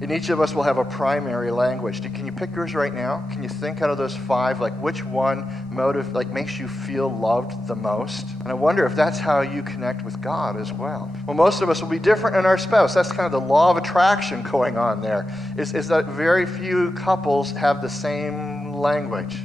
And each of us will have a primary language. Can you pick yours right now? Can you think out of those five, like which one motive, like makes you feel loved the most? And I wonder if that's how you connect with God as well. Well, most of us will be different in our spouse. That's kind of the law of attraction going on there. Is, is that very few couples have the same language.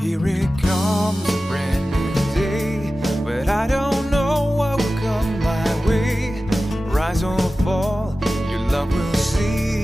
Here it comes, a brand new day, but I don't know what will come my way. Rise or fall, your love will see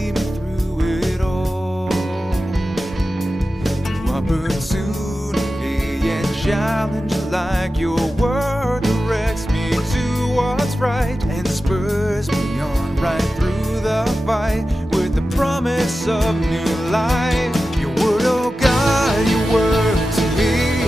Through opportunity and challenge, like your word directs me to what's right and spurs me on right through the fight with the promise of new life. Your word, oh God, your word to me,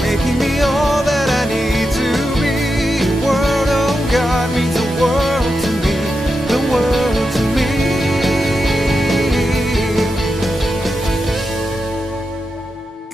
making me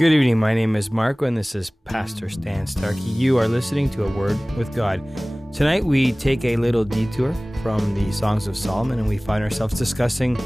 Good evening. My name is Marco, and this is Pastor Stan Starkey. You are listening to A Word with God. Tonight, we take a little detour from the Songs of Solomon, and we find ourselves discussing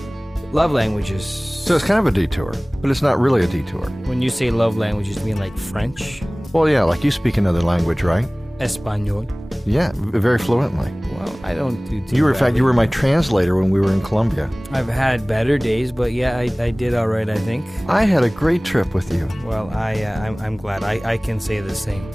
love languages. So it's kind of a detour, but it's not really a detour. When you say love languages, you mean like French, Well, yeah, like you speak another language, right? Espanol? Yeah, very fluently. Well, I don't do too You were, in fact, badly. you were my translator when we were in Colombia. I've had better days, but yeah, I, I did all right, I think. I had a great trip with you. Well, I uh, I'm, I'm glad. I, I can say the same.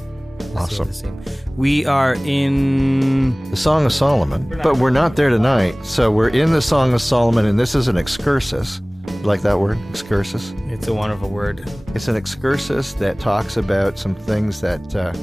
Awesome. the same. We are in The Song of Solomon, but we're not there tonight. So we're in the Song of Solomon, and this is an excursus. You like that word, excursus? It's a wonderful word. It's an excursus that talks about some things that uh,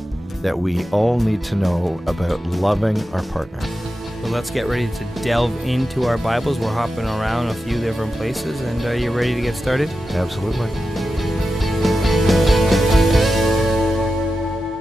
that we all need to know about loving our partner. So let's get ready to delve into our Bibles. We're hopping around a few different places, and are you ready to get started? Absolutely.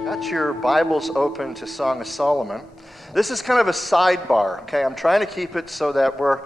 Got your Bibles open to Song of Solomon. This is kind of a sidebar, okay? I'm trying to keep it so that we're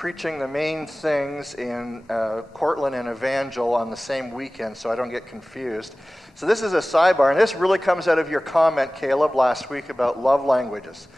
preaching the main things in uh, Cortland and Evangel on the same weekend so I don't get confused. So this is a sidebar, and this really comes out of your comment, Caleb, last week about love languages.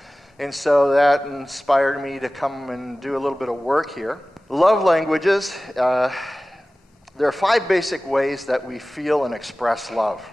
And so that inspired me to come and do a little bit of work here. Love languages, uh, there are five basic ways that we feel and express love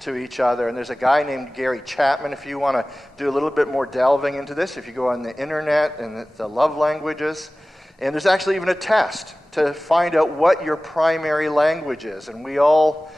to each other. And there's a guy named Gary Chapman. If you want to do a little bit more delving into this, if you go on the internet and the, love languages, and there's actually even a test to find out what your primary language is. And we all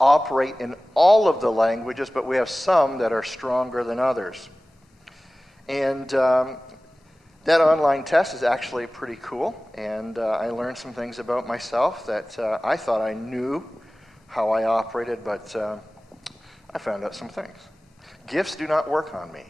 operate in all of the languages, but we have some that are stronger than others. And um, that online test is actually pretty cool. And uh, I learned some things about myself that uh, I thought I knew how I operated, but uh, I found out some things. Gifts do not work on me.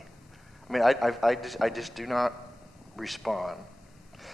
I mean, I, I, I, just, I just do not respond.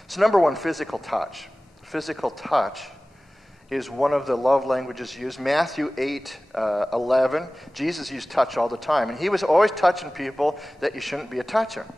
So, number one, physical touch. Physical touch is one of the love languages used. Matthew 8, uh, 11, Jesus used touch all the time. And he was always touching people that you shouldn't be a touching.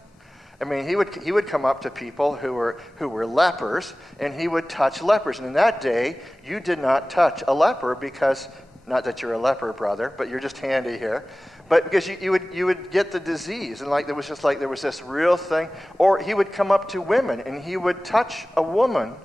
I mean, he would, he would come up to people who were, who were lepers, and he would touch lepers. And in that day, you did not touch a leper because, not that you're a leper, brother, but you're just handy here. But because you, you, would, you would get the disease, and like there was just like there was this real thing. Or he would come up to women, and he would touch a woman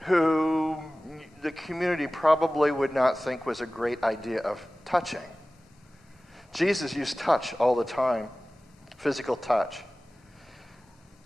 who the community probably would not think was a great idea of touching. Jesus used touch all the time, physical touch.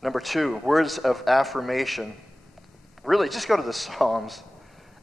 Number two, words of affirmation. Really, just go to the Psalms,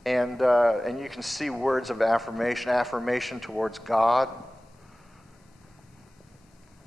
and, uh, and you can see words of affirmation affirmation towards God,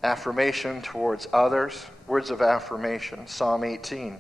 affirmation towards others, words of affirmation. Psalm 18.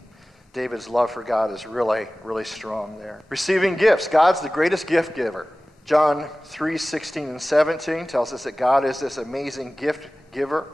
David's love for God is really, really strong there. Receiving gifts. God's the greatest gift giver. John 3 16 and 17 tells us that God is this amazing gift giver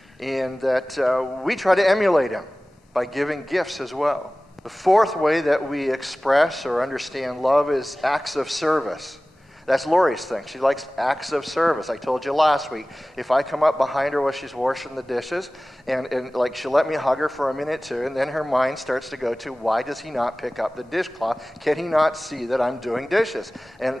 and that uh, we try to emulate him by giving gifts as well. The fourth way that we express or understand love is acts of service. That's Lori's thing. She likes acts of service. I told you last week. If I come up behind her while she's washing the dishes, and, and like she'll let me hug her for a minute too, and then her mind starts to go to why does he not pick up the dishcloth? Can he not see that I'm doing dishes? And,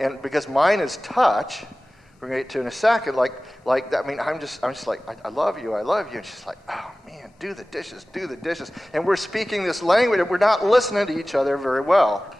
and because mine is touch, we're going to get to in a second. Like, like that. I mean, I'm just, I'm just like, I, I love you, I love you. And she's like, oh man, do the dishes, do the dishes. And we're speaking this language, and we're not listening to each other very well.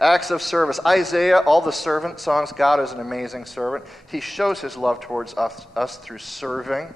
Acts of service. Isaiah, all the servant songs, God is an amazing servant. He shows his love towards us, us through serving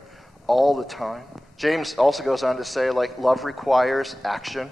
all the time. James also goes on to say, like, love requires action.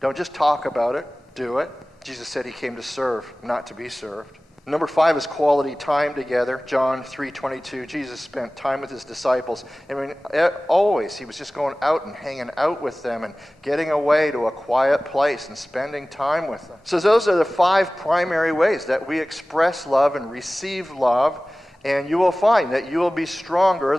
Don't just talk about it, do it. Jesus said he came to serve, not to be served. Number five is quality time together. John 3:22. Jesus spent time with his disciples. I mean, eh, always he was just going out and hanging out with them and getting away to a quiet place and spending time with them. So those are the five primary ways that we express love and receive love, and you will find that you will be stronger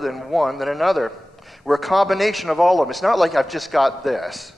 than one than another. We're a combination of all of them. It's not like I've just got this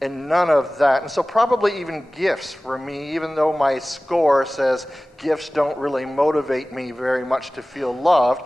and none of that. And so, probably even gifts for me, even though my score says gifts don't really motivate me very much to feel loved.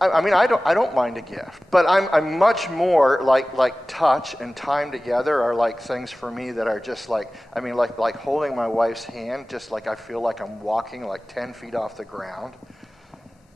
I, I mean, I don't, I don't mind a gift, but I'm, I'm much more like, like touch and time together are like things for me that are just like, I mean, like, like holding my wife's hand, just like I feel like I'm walking like 10 feet off the ground.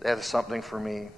That is something for me.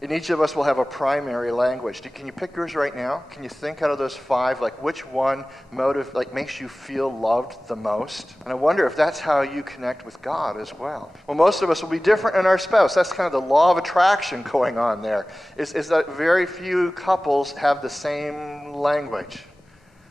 And each of us will have a primary language. Can you pick yours right now? Can you think out of those five, like which one motive, like makes you feel loved the most? And I wonder if that's how you connect with God as well. Well, most of us will be different in our spouse. That's kind of the law of attraction going on there. Is, is that very few couples have the same language.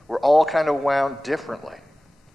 We're all kind of wound differently.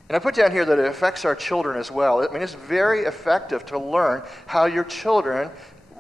And I put down here that it affects our children as well. I mean, it's very effective to learn how your children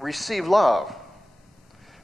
receive love.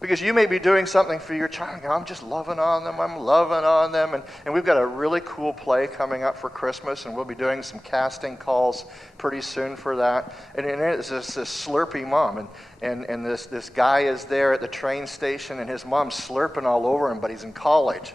Because you may be doing something for your child. I'm just loving on them. I'm loving on them. And, and we've got a really cool play coming up for Christmas, and we'll be doing some casting calls pretty soon for that. And, and it's this, this slurpy mom. And, and, and this, this guy is there at the train station, and his mom's slurping all over him, but he's in college.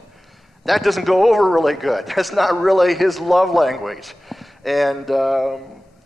That doesn't go over really good. That's not really his love language. And um,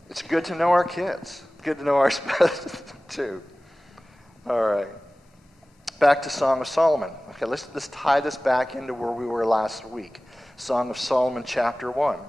it's good to know our kids. Good to know our spouse, too. All right back to Song of Solomon. Okay, let's, let's tie this back into where we were last week. Song of Solomon, chapter 1.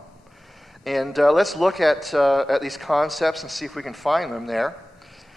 And uh, let's look at, uh, at these concepts and see if we can find them there.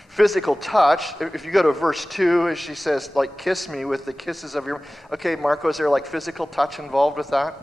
Physical touch, if you go to verse 2, she says, like, kiss me with the kisses of your. Okay, Marco, is there like physical touch involved with that?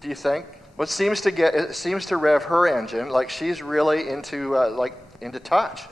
Do you think? What seems to get, it seems to rev her engine, like she's really into, uh, like, into touch.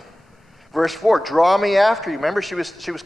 Verse 4, draw me after you. Remember, she was, she was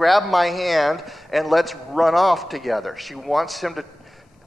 grab my hand and let's run off together. She wants him to,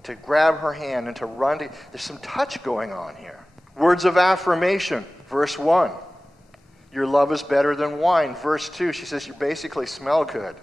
to grab her hand and to run. To, there's some touch going on here. Words of affirmation, verse 1. Your love is better than wine. Verse 2, she says, You basically smell good.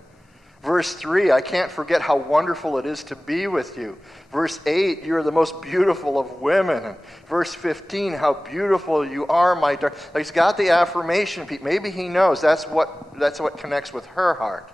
Verse 3, I can't forget how wonderful it is to be with you. Verse 8, you are the most beautiful of women. And verse 15, how beautiful you are, my darling. He's got the affirmation. Maybe he knows that's what, that's what connects with her heart.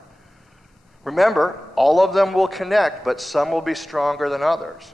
Remember, all of them will connect, but some will be stronger than others.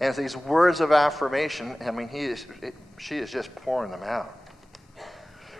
And these words of affirmation, I mean, he is, it, she is just pouring them out.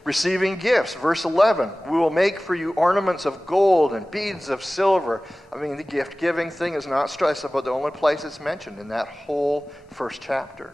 Receiving gifts, verse 11, we will make for you ornaments of gold and beads of silver. I mean, the gift giving thing is not stressed about the only place it's mentioned in that whole first chapter.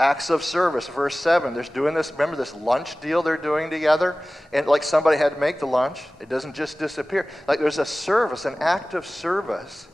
Acts of service, verse 7. There's doing this, remember this lunch deal they're doing together? And like somebody had to make the lunch. It doesn't just disappear. Like there's a service, an act of service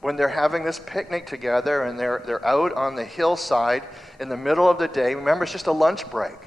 when they're having this picnic together and they're, they're out on the hillside in the middle of the day. Remember, it's just a lunch break.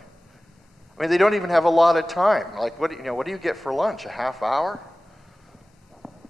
I mean, they don't even have a lot of time. Like, what, you know, what do you get for lunch? A half hour?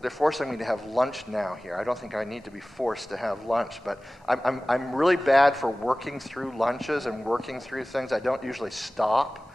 They're forcing me to have lunch now here. I don't think I need to be forced to have lunch, but I'm, I'm, I'm really bad for working through lunches and working through things. I don't usually stop.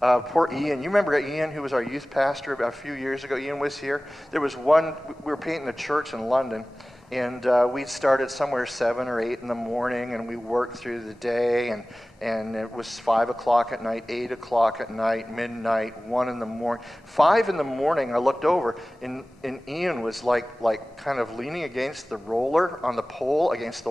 Uh, poor Ian. You remember Ian, who was our youth pastor about a few years ago? Ian was here. There was one, we were painting a church in London, and uh, we started somewhere seven or eight in the morning, and we worked through the day, and, and it was five o'clock at night, eight o'clock at night, midnight, one in the morning. Five in the morning, I looked over, and, and Ian was like, like kind of leaning against the roller on the pole against the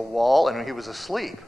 wall, and he was asleep.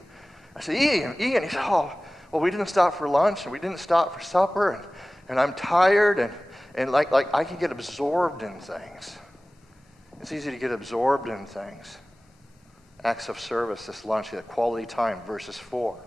I said, Ian, Ian. He said, Oh, well, we didn't stop for lunch, and we didn't stop for supper, and, and I'm tired, and, and like, like I can get absorbed in things. It's easy to get absorbed in things. Acts of service, this lunch, that quality time, verses 4.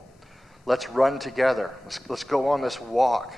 Let's run together. Let's, let's go on this walk.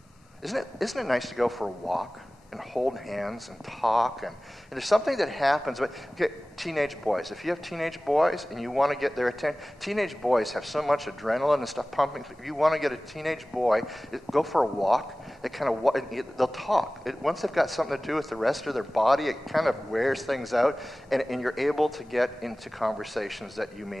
Isn't it, isn't it nice to go for a walk and hold hands and talk? And, and there's something that happens. But okay, teenage boys, if you have teenage boys and you want to get their attention, teenage boys have so much adrenaline and stuff pumping. If you want to get a teenage boy, go for a walk. They kind of they'll talk. It, once they've got something to do with the rest of their body, it kind of wears things out, and, and you're able to get into conversations that you may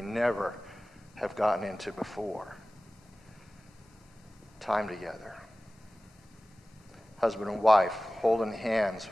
never have gotten into before. Time together husband and wife holding hands.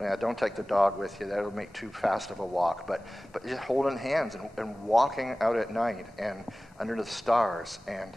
Yeah, don't take the dog with you. That'll make too fast of a walk. But, but just holding hands and, and walking out at night and under the stars. And,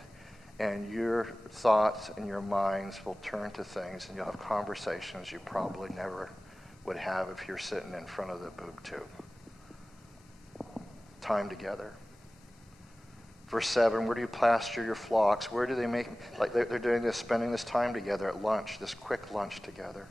and your thoughts and your minds will turn to things and you'll have conversations you probably never would have if you're sitting in front of the boob tube. Time together. Verse 7, where do you pasture your flocks? Where do they make, like they're, doing this, spending this time together at lunch, this quick lunch together.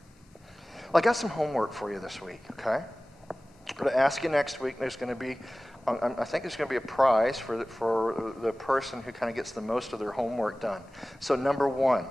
Well, I got some homework for you this week, okay? I'm going to ask you next week. There's going to be, um, I think there's going to be a prize for the, for the person who kind of gets the most of their homework done. So, number one,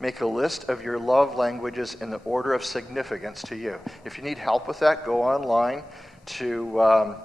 make a list of your love languages in the order of significance to you. If you need help with that, go online to. Um,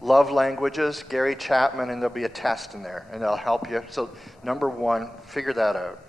love languages, Gary Chapman, and there'll be a test in there, and they'll help you. So, number one, figure that out.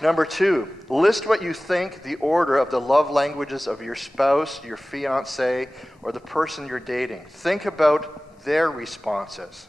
Number two, list what you think the order of the love languages of your spouse, your fiance, or the person you're dating. Think about their responses.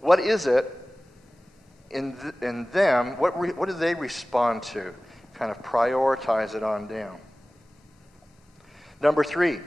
What is it in, th- in them? What, re- what do they respond to? Kind of prioritize it on down. Number three,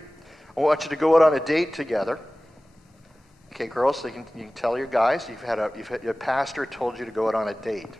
I want you to go out on a date together. Okay, girls, so you can, you can tell your guys you've had a you've had, your pastor told you to go out on a date.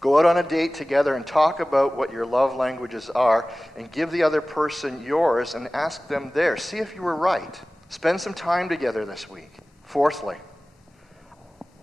Go out on a date together and talk about what your love languages are and give the other person yours and ask them theirs. See if you were right. Spend some time together this week. Fourthly,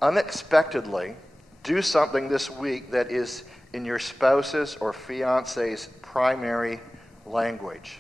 unexpectedly, do something this week that is in your spouse's or fiance's primary language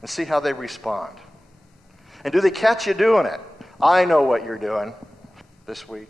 and see how they respond. And do they catch you doing it? I know what you're doing this week.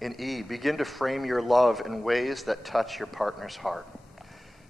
In E, begin to frame your love in ways that touch your partner's heart.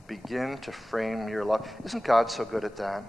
Begin to frame your love. Isn't God so good at that?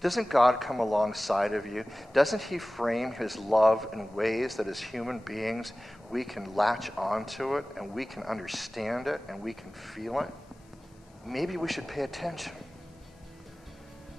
Doesn't God come alongside of you? Doesn't He frame His love in ways that as human beings we can latch onto it and we can understand it and we can feel it? Maybe we should pay attention.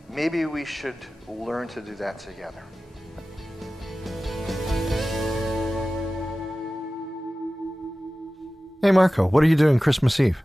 Maybe we should learn to do that together. Hey, Marco, what are you doing Christmas Eve?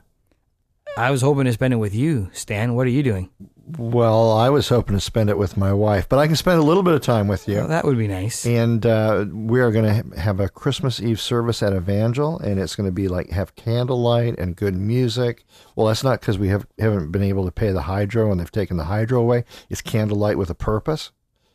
I was hoping to spend it with you, Stan. What are you doing? Well, I was hoping to spend it with my wife, but I can spend a little bit of time with you. Well, that would be nice. And uh, we are going to have a Christmas Eve service at Evangel, and it's going to be like have candlelight and good music. Well, that's not because we have, haven't been able to pay the hydro and they've taken the hydro away. It's candlelight with a purpose,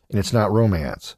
and it's not romance.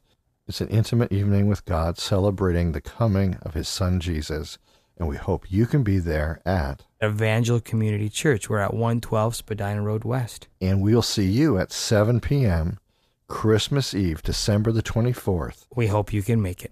It's an intimate evening with God celebrating the coming of his son Jesus and we hope you can be there at Evangel Community Church. We're at 112 Spadina Road West. And we'll see you at 7 p.m. Christmas Eve, December the 24th. We hope you can make it.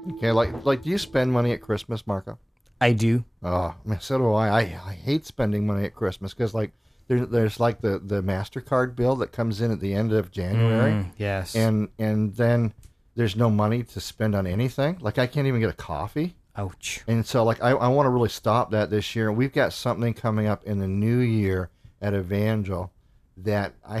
Okay, like like do you spend money at Christmas, Marco? I do. Oh, man, so do I. I, I hate spending money at Christmas because like there's there's like the the Mastercard bill that comes in at the end of January. Mm, yes, and and then there's no money to spend on anything. Like I can't even get a coffee. Ouch. And so like I, I want to really stop that this year. We've got something coming up in the new year at Evangel that I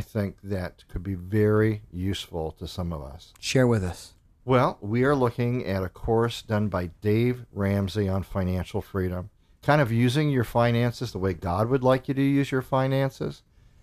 think that could be very useful to some of us. Share with us. Well, we are looking at a course done by Dave Ramsey on financial freedom kind of using your finances the way God would like you to use your finances.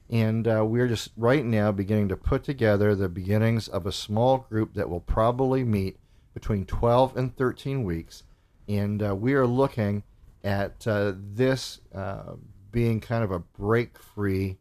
And uh, we're just right now beginning to put together the beginnings of a small group that will probably meet between 12 and 13 weeks. And uh, we are looking at uh, this uh, being kind of a break free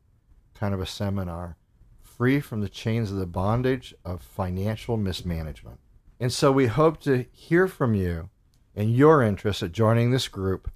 kind of a seminar, free from the chains of the bondage of financial mismanagement. And so we hope to hear from you and your interest at joining this group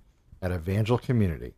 at Evangel Community.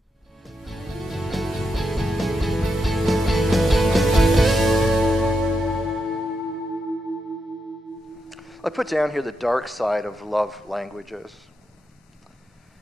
I put down here the dark side of love languages.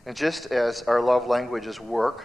And just as our love languages work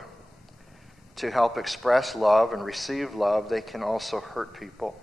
to help express love and receive love, they can also hurt people.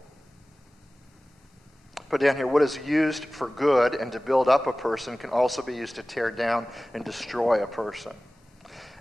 Put down here what is used for good and to build up a person can also be used to tear down and destroy a person.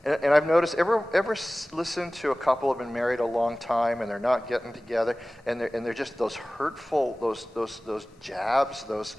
And, and, I've noticed, ever, ever listen to a couple have been married a long time and they're not getting together and they're, and they're just those hurtful, those, those, those jabs, those,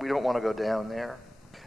we don't want to go down there.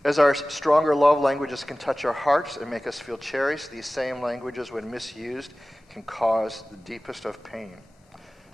As our stronger love languages can touch our hearts and make us feel cherished, these same languages, when misused, can cause the deepest of pain.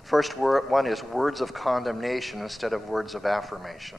First one is words of condemnation instead of words of affirmation.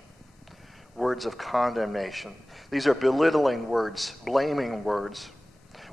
Words of condemnation. These are belittling words, blaming words,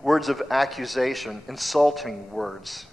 words of accusation, insulting words.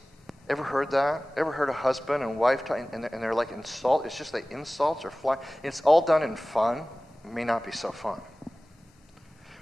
Ever heard that? Ever heard a husband and wife talk, and, they're like insult? It's just like insults or fly. It's all done in fun. It may not be so fun.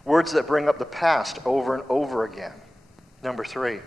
Words that bring up the past over and over again. Number three,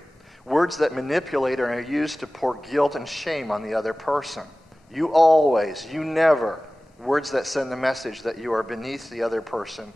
words that manipulate and are used to pour guilt and shame on the other person. You always, you never. Words that send the message that you are beneath the other person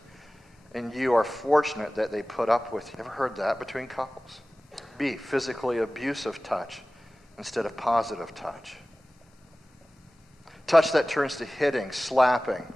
and you are fortunate that they put up with you. Ever heard that between couples? B, physically abusive touch instead of positive touch. Touch that turns to hitting, slapping,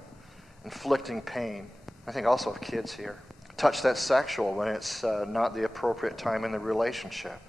inflicting pain. I think also of kids here. Touch that's sexual when it's uh, not the appropriate time in the relationship.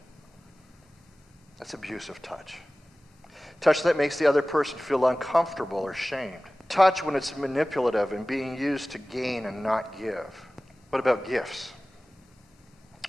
That's abusive touch. Touch that makes the other person feel uncomfortable or shamed. Touch when it's manipulative and being used to gain and not give. What about gifts?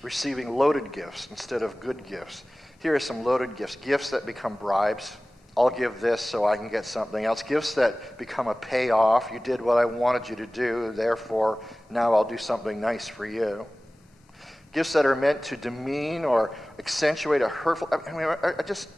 Receiving loaded gifts instead of good gifts. Here are some loaded gifts gifts that become bribes. I'll give this so I can get something else. Gifts that become a payoff. You did what I wanted you to do, therefore, now I'll do something nice for you. Gifts that are meant to demean or accentuate a hurtful. I mean, I just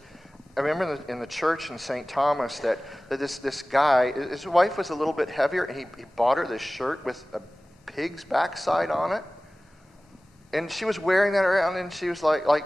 I remember in the, in the church in St. Thomas that, that this, this guy, his wife was a little bit heavier, and he, he bought her this shirt with a pig's backside on it. And she was wearing that around, and she was like, like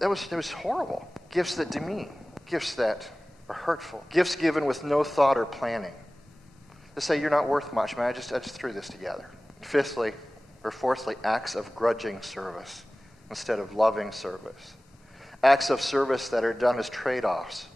that was, that was horrible. Gifts that demean, gifts that are hurtful, gifts given with no thought or planning. To say, you're not worth much, man, I just, I just threw this together. Fifthly, or fourthly, acts of grudging service instead of loving service acts of service that are done as trade offs.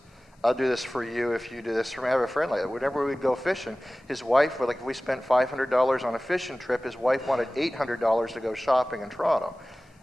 I'll do this for you if you do this for me. I have a friend like that. Whenever we'd go fishing, his wife, like if we spent $500 on a fishing trip, his wife wanted $800 to go shopping in Toronto.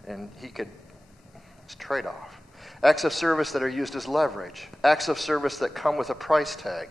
And he could, it's trade off. Acts of service that are used as leverage. Acts of service that come with a price tag.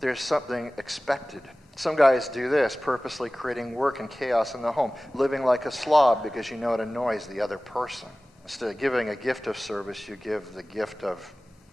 There's something expected. Some guys do this, purposely creating work and chaos in the home, living like a slob because you know it annoys the other person. Instead of giving a gift of service, you give the gift of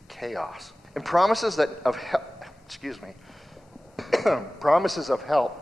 chaos. And promises that of help, excuse me, promises of help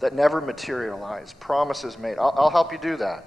that never materialize, promises made. I'll, I'll, help you do that.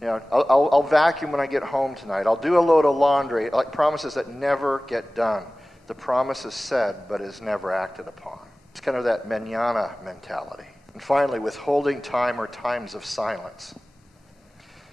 You know, I'll, I'll, I'll vacuum when I get home tonight. I'll do a load of laundry, like promises that never get done. The promise is said, but is never acted upon. It's kind of that manana mentality. And finally, withholding time or times of silence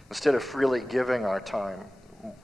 instead of freely giving our time.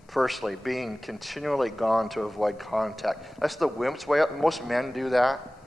Firstly, being continually gone to avoid contact. That's the wimp's way. Most men do that.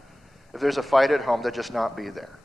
If there's a fight at home, they just not be there.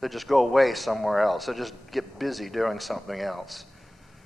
They just go away somewhere else. They just get busy doing something else.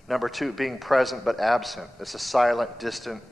Number two, being present but absent. It's a silent, distant,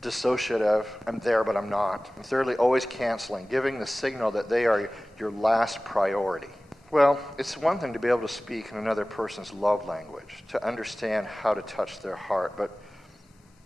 dissociative. I'm there, but I'm not. And thirdly, always canceling, giving the signal that they are your last priority. Well, it's one thing to be able to speak in another person's love language, to understand how to touch their heart, but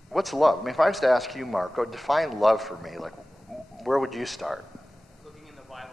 what's love? I mean, if I was to ask you, Marco, define love for me, like, where would you start? Looking in the Bible.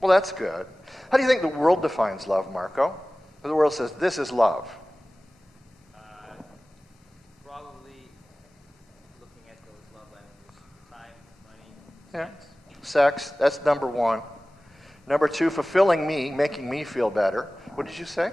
Well, that's good. How do you think the world defines love, Marco? The world says this is love. Uh, probably looking at those love languages time, money, yeah. sex. That's number one. Number two, fulfilling me, making me feel better. What did you say?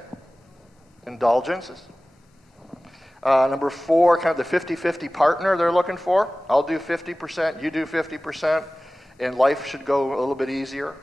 Indulgences. Uh, number four, kind of the 50 50 partner they're looking for. I'll do 50%, you do 50%, and life should go a little bit easier.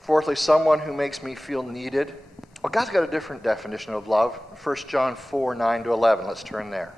Fourthly, someone who makes me feel needed. Well, God's got a different definition of love. 1 John 4 9 to 11. Let's turn there.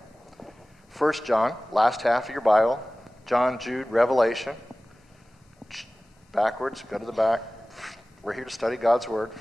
1 John, last half of your Bible. John, Jude, Revelation. Backwards, go to the back. We're here to study God's Word.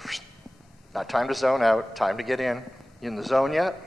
Not time to zone out, time to get in. You in the zone yet?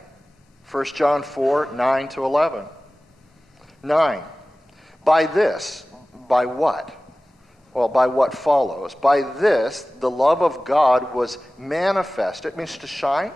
1 John 4 9 to 11. 9. By this, by what? Well, by what follows. By this, the love of God was manifest. It means to shine,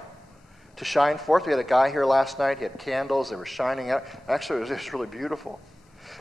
to shine forth. We had a guy here last night. He had candles. They were shining out. Actually, it was just really beautiful.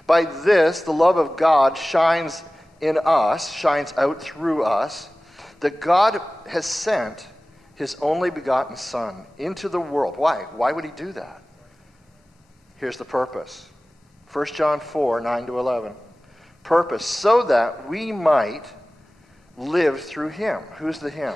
By this, the love of God shines in us, shines out through us, that God has sent his only begotten Son into the world. Why? Why would he do that? Here's the purpose 1 John 4 9 to 11. Purpose, so that we might live through him. Who's the him?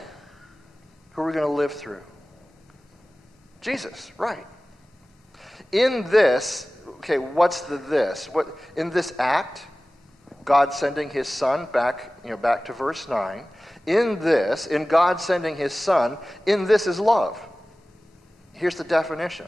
Who are we going to live through? Jesus, right. In this, okay, what's the this? What in this act, God sending his son back, you know, back to verse 9. In this, in God sending his son, in this is love. Here's the definition.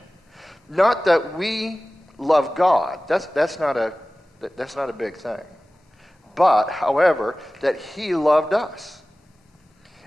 Not that we love God. That's, that's, not, a, that's not a big thing. But, however, that he loved us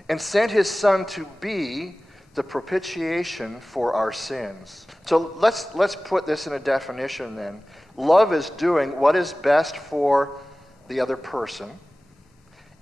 and sent his son to be the propitiation for our sins. So let's, let's put this in a definition then. Love is doing what is best for the other person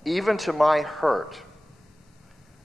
even to my hurt.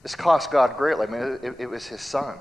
This cost God greatly. I mean, it, it, was his son.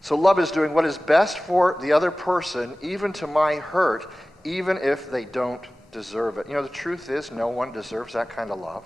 So love is doing what is best for the other person, even to my hurt, even if they don't deserve it. You know, the truth is, no one deserves that kind of love.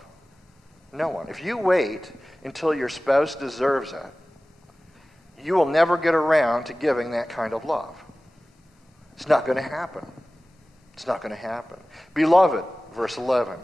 No one. If you wait until your spouse deserves it, you will never get around to giving that kind of love. It's not going to happen. It's not going to happen. Beloved, verse 11.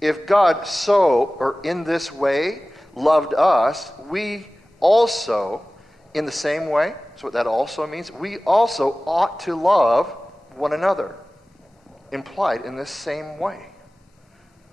If God so, or in this way, loved us, we also, in the same way, so what that also means, we also ought to love one another. Implied in this same way.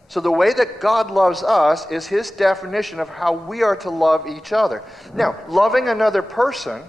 So, the way that God loves us is his definition of how we are to love each other. Now, loving another person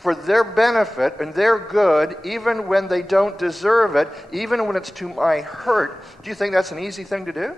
for their benefit and their good, even when they don't deserve it, even when it's to my hurt, do you think that's an easy thing to do?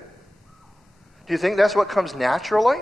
Do you think that's what comes naturally?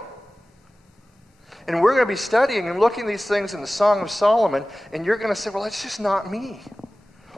And we're going to be studying and looking these things in the Song of Solomon, and you're going to say, well, it's just not me.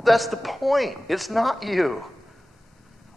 That's the point. It's not you.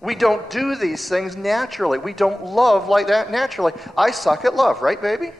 We don't do these things naturally. We don't love like that naturally. I suck at love, right, baby?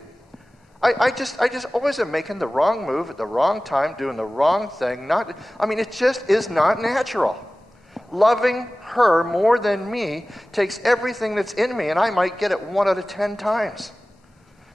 I, I, just, I just always am making the wrong move at the wrong time, doing the wrong thing. Not, I mean, it just is not natural. Loving her more than me takes everything that's in me, and I might get it one out of ten times.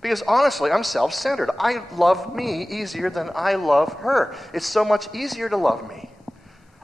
Because honestly, I'm self centered. I love me easier than I love her. It's so much easier to love me.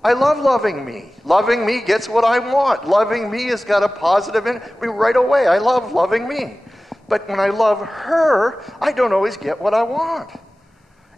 I love loving me. Loving me gets what I want. Loving me has got a positive in me right away. I love loving me. But when I love her, I don't always get what I want.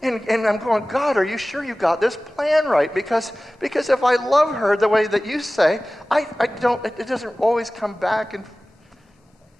And, and I'm going, God, are you sure you got this plan right? Because, because if I love her the way that you say, I, I don't, it doesn't always come back. And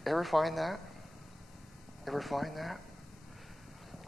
ever find that? Ever find that?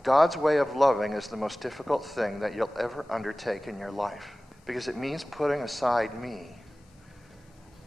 God's way of loving is the most difficult thing that you'll ever undertake in your life because it means putting aside me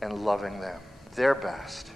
and loving them, their best,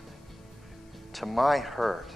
to my hurt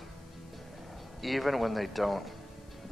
even when they don't,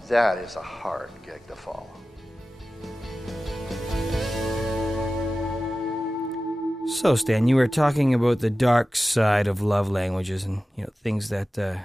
that is a hard gig to follow. So, Stan, you were talking about the dark side of love languages and you know things that uh,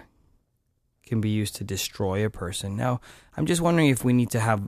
can be used to destroy a person. Now, I'm just wondering if we need to have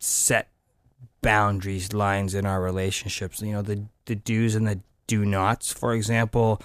set boundaries, lines in our relationships. You know, the the do's and the do nots. For example,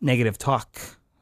negative talk.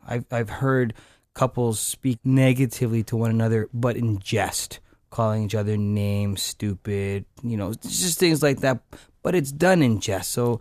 I've I've heard couples speak negatively to one another, but in jest, calling each other names, stupid, you know, just things like that. But it's done in jest. So,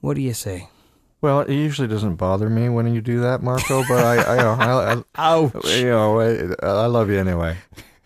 what do you say? Well, it usually doesn't bother me when you do that, Marco. But I, I, I, I you know, I, I love you anyway.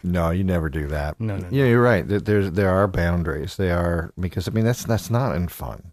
No, you never do that. No, no, Yeah, you're right. There's there are boundaries. They are because I mean that's that's not in fun.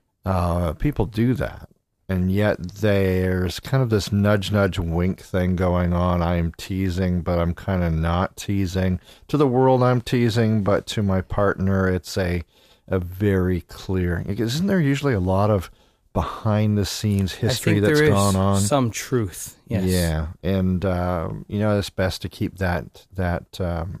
Uh, people do that, and yet there's kind of this nudge, nudge, wink thing going on. I am teasing, but I'm kind of not teasing. To the world, I'm teasing, but to my partner, it's a a very clear. Isn't there usually a lot of behind the scenes I history think that's there is gone on. some truth. Yes. Yeah, and uh, you know it's best to keep that that um,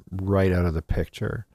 right out of the picture.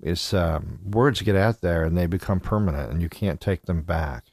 It's um, words get out there and they become permanent, and you can't take them back.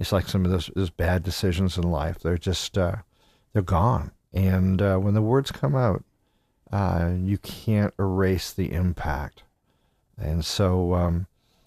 It's like some of those, those bad decisions in life; they're just uh, they're gone. And uh, when the words come out, uh, you can't erase the impact. And so, um,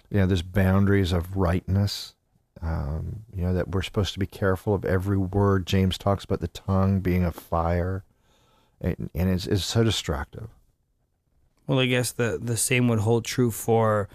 you know, there's boundaries of rightness. Um, you know that we're supposed to be careful of every word. James talks about the tongue being a fire, and, and it's, it's so destructive. Well, I guess the the same would hold true for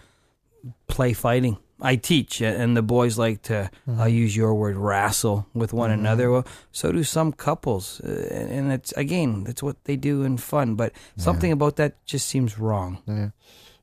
play fighting. I teach, and the boys like to. I'll use your word, wrestle with one another. Well, so do some couples, uh, and it's again, it's what they do in fun. But something about that just seems wrong. Yeah.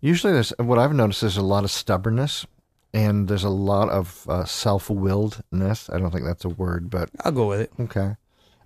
Usually, there's what I've noticed. There's a lot of stubbornness, and there's a lot of uh, self-willedness. I don't think that's a word, but I'll go with it. Okay.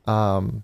Um,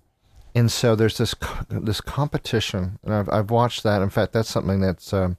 and so there's this co- this competition, and I've I've watched that. In fact, that's something that's um,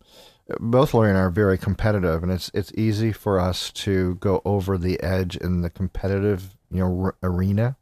both Lori and I are very competitive, and it's it's easy for us to go over the edge in the competitive you know r- arena.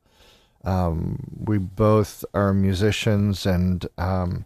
Um, we both are musicians, and um,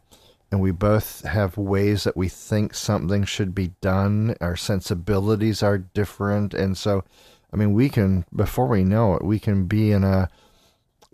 and we both have ways that we think something should be done. Our sensibilities are different, and so, I mean, we can before we know it, we can be in a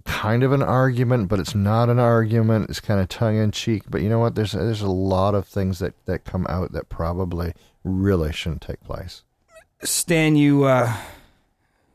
kind of an argument, but it's not an argument. It's kind of tongue in cheek. But you know what? There's there's a lot of things that that come out that probably really shouldn't take place. Stan, you uh,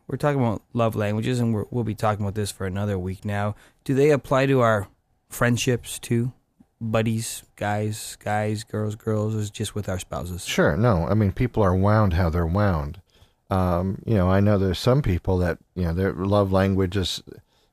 we're talking about love languages, and we're, we'll be talking about this for another week now. Do they apply to our friendships too? Buddies, guys, guys, girls, girls, is just with our spouses? Sure. No, I mean people are wound how they're wound. Um, you know, I know there's some people that you know their love language is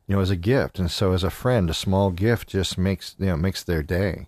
you know as a gift, and so as a friend, a small gift just makes you know makes their day.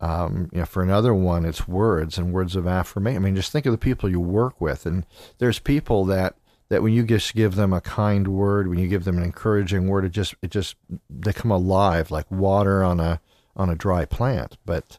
Um, you know, for another one, it's words and words of affirmation. I mean, just think of the people you work with, and there's people that that when you just give them a kind word, when you give them an encouraging word, it just it just they come alive like water on a on a dry plant. But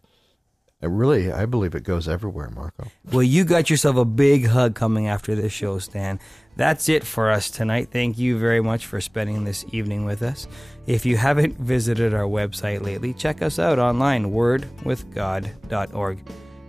it really, I believe it goes everywhere, Marco. Well, you got yourself a big hug coming after this show, Stan. That's it for us tonight. Thank you very much for spending this evening with us. If you haven't visited our website lately, check us out online, wordwithgod.org.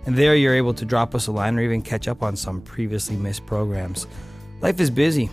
And there you're able to drop us a line or even catch up on some previously missed programs. Life is busy,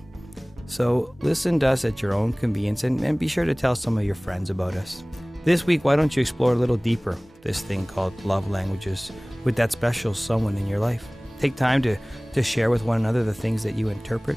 so listen to us at your own convenience and, and be sure to tell some of your friends about us. This week, why don't you explore a little deeper this thing called love languages with that special someone in your life? Take time to, to share with one another the things that you interpret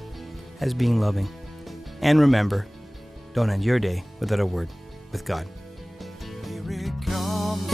as being loving. And remember, don't end your day without a word with God. Here it comes,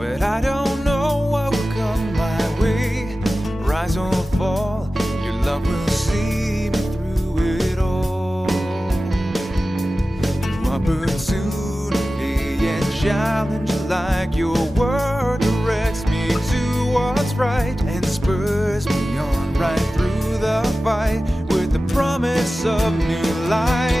of new life.